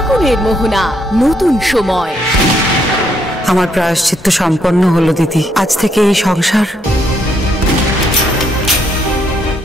ফাগুনের মোহনা নতুন সময়। আমার প্রায়শ্চিত্ত সম্পন্ন হলো দিদি। আজ থেকে এই সংসার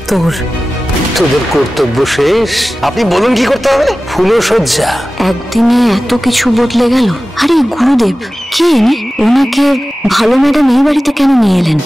তোর। তোদের কর্তব্য শেষ? আপনি বলুন কি করতে হবে? ফুলো ফুলসজ্জা একদিনে এত কিছু বদলে গেল। আরে গুরুদেব কে ওনাকে ভালো ম্যাডাম এই বাড়িতে কেন নিয়ে এলেন?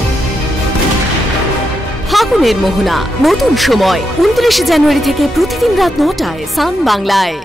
ফাগুনের মোহনা নতুন সময় উনত্রিশে জানুয়ারি থেকে প্রতিদিন রাত নটায় সান বাংলায়।